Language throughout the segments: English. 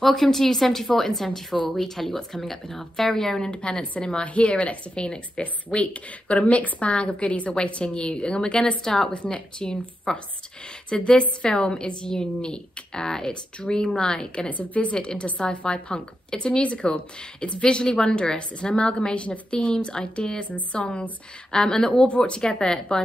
Welcome to 74 in 74. We tell you what's coming up in our very own independent cinema here at Exeter Phoenix this week. We've got a mixed bag of goodies awaiting you and we're going to start with Neptune Frost. So this film is unique. Uh, it's dreamlike and it's a visit into sci-fi punk. It's a musical. It's visually wondrous. It's an amalgamation of themes, ideas and songs um, and they're all brought together by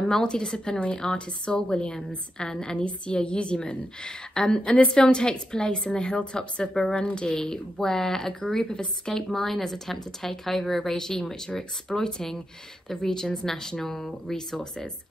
multidisciplinary artists Saul Williams and Anisia Uzeyman. Um, and this film takes place in the hilltops of Burundi, where a group of escaped miners attempt to take over a regime which are exploiting the region's national resources.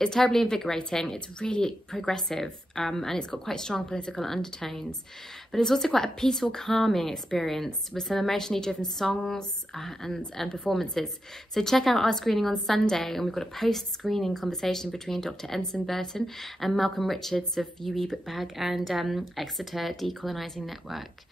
It's terribly invigorating, it's really progressive, um, and it's got quite strong political undertones. But it's also quite a peaceful, calming experience with some emotionally driven songs uh, and, and performances. So check out our screening on Sunday, and we've got a post-screening conversation between Dr. Ensign Burton and Malcolm Richards of UE Book Bag and um, Exeter Decolonising Network.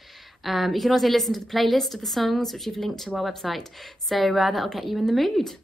Um, you can also listen to the playlist of the songs, which we've linked to our website. So uh, that'll get you in the mood.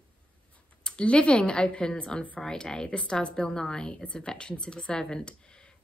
Living opens on Friday. This stars Bill Nighy as a veteran civil servant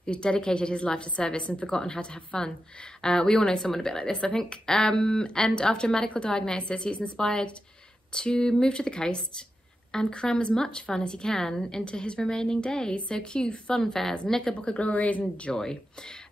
who's dedicated his life to service and forgotten how to have fun. Uh, we all know someone a bit like this, I think. Um, and after a medical diagnosis, he's inspired to move to the coast and cram as much fun as he can into his remaining days. So cue fun fairs, knickerbocker glories and joy.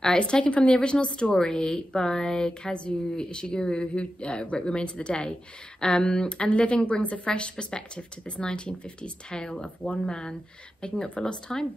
Uh, it's taken from the original story by Kazuo Ishiguro, who uh, wrote Remains of the Day. Um, and Living brings a fresh perspective to this 1950s tale of one man making up for lost time.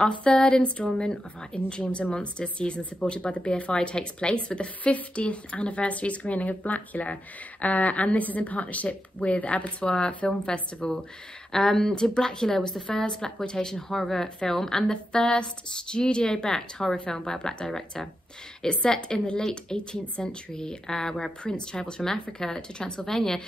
Our third instalment of our In Dreams Are Monsters season, supported by the BFI, takes place with the 50th anniversary screening of Blacula Uh, and this is in partnership with Abertoir Film Festival. Um, so Blacula was the first blaxploitation horror film and the first studio-backed horror film by a black director. It's set in the late 18th century, uh, where a prince travels from Africa to Transylvania,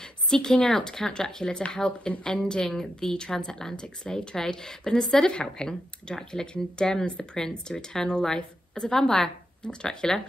seeking out Count Dracula to help in ending the transatlantic slave trade. But instead of helping, Dracula condemns the prince to eternal life as a vampire. Thanks, Dracula.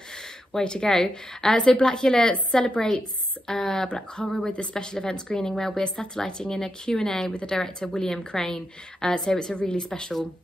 Way to go. Uh, so Blacula celebrates uh, Black Horror with the special event screening where we're satelliting in a Q&A with the director William Crain. Uh, so it's a really special,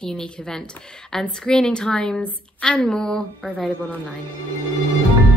unique event. And screening times and more are available online.